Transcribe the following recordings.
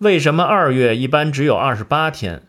为什么二月一般只有二十八天？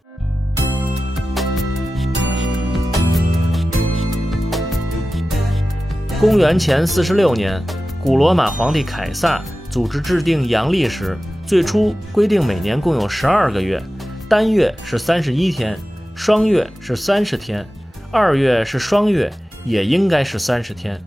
公元前四十六年，古罗马皇帝凯撒组织制定阳历时，最初规定每年共有十二个月，单月是三十一天，双月是三十天，二月是双月，也应该是三十天。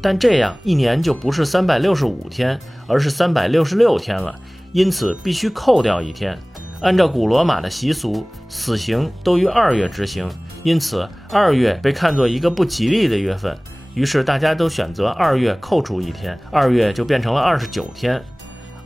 但这样一年就不是三百六十五天，而是三百六十六天了，因此必须扣掉一天。按照古罗马的习俗，死刑都于二月执行，因此二月被看作一个不吉利的月份。于是大家都选择二月扣除一天，二月就变成了二十九天。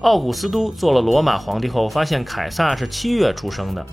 奥古斯都做了罗马皇帝后，发现凯撒是七月出生的，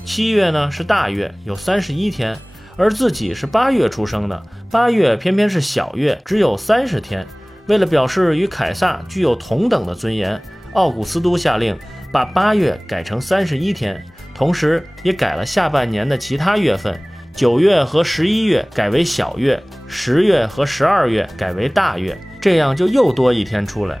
七月呢是大月，有三十一天，而自己是八月出生的，八月偏偏是小月，只有三十天。为了表示与凯撒具有同等的尊严，奥古斯都下令把八月改成三十一天，同时也改了下半年的其他月份。九月和十一月改为小月，十月和十二月改为大月，这样就又多一天出来。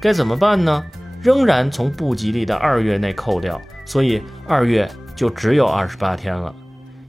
该怎么办呢？仍然从不吉利的二月内扣掉，所以二月就只有二十八天了。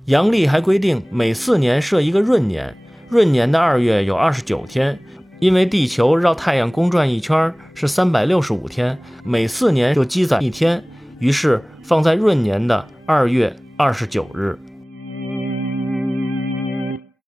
阳历还规定每四年设一个闰年，闰年的二月有二十九天，因为地球绕太阳公转一圈是三百六十五天，每四年就积攒一天，于是放在闰年的二月二十九日。